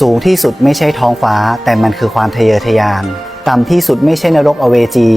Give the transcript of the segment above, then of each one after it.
สูงที่สุดไม่ใช่ท้องฟ้า แต่มันคือความทะเยอทะยาน ต่ำที่สุดไม่ใช่นรกอเวจี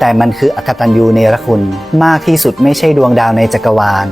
แต่มันคืออกตัญญูเนรคุณ มากที่สุดไม่ใช่ดวงดาวในจักรวาล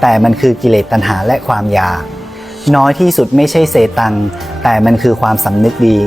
แต่มันคือกิเลสตัณหาและความอยาก น้อยที่สุดไม่ใช่เศษตัง แต่มันคือความสำนึกดี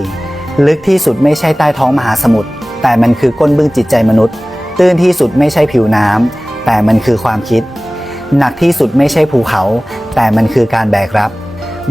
ลึกที่สุดไม่ใช่ใต้ท้องมหาสมุทรแต่มันคือก้นบึ้งจิตใจมนุษย์ ตื้นที่สุดไม่ใช่ผิวน้ำแต่มันคือความคิด หนักที่สุดไม่ใช่ภูเขา แต่มันคือการแบกรับ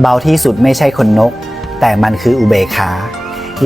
เบาที่สุดไม่ใช่คนนก แต่มันคืออุเบกขา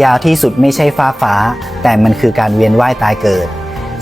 ยาวที่สุดไม่ใช่ฟ้าฟ้า แต่มันคือการเวียนว่ายตายเกิด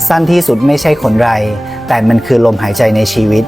สั้นที่สุดไม่ใช่ขนไร แต่มันคือลมหายใจในชีวิต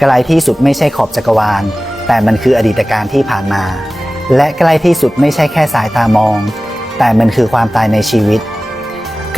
ไกลที่สุดไม่ใช่ขอบจักรวาล แต่มันคืออดีตการที่ผ่านมา และใกล้ที่สุดไม่ใช่แค่สายตามอง แต่มันคือความตายในชีวิต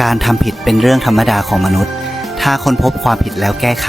การทำผิดเป็นเรื่องธรรมดาของมนุษย์ ถ้าคนพบความผิดแล้วแก้ไข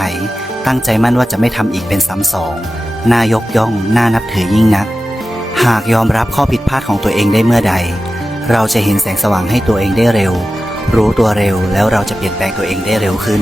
ตั้งใจมั่นว่าจะไม่ทำอีกเป็นซ้ำสองน่ายกย่อง น่านับถือยิ่งนัก หากยอมรับข้อผิดพลาดของตัวเองได้เมื่อใด เราจะเห็นแสงสว่างให้ตัวเองได้เร็ว รู้ตัวเร็วแล้วเราจะเปลี่ยนแปลงตัวเองได้เร็วขึ้น